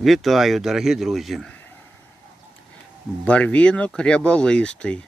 Вітаю, дорогі друзі. Барвінок ряболистий.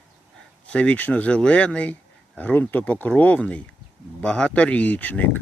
Це вічнозелений, ґрунтопокровний, багаторічник.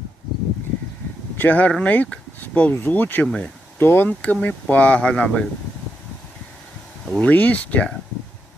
Чагарник з повзучими тонкими паганами. Листя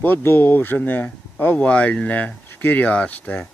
подовжене, овальне, шкірясте.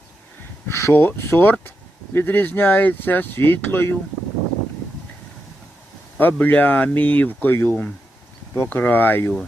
Шо, сорт відрізняється світлою облямівкою по краю.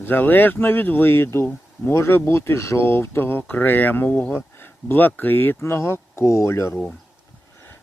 Залежно від виду, може бути жовтого, кремового, блакитного кольору.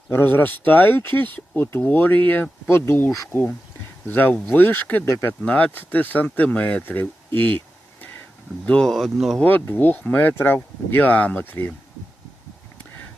Розростаючись, утворює подушку заввишки до 15 см і до 1-2 метрів в діаметрі.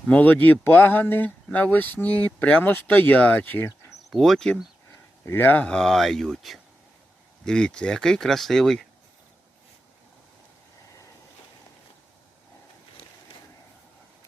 Молоді пагани навесні прямо стоячі, потім лягають. Дивіться, який красивий.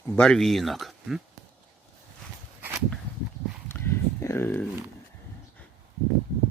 Барвінок.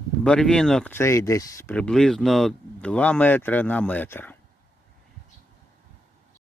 Барвінок цей десь приблизно 2 метри на метр.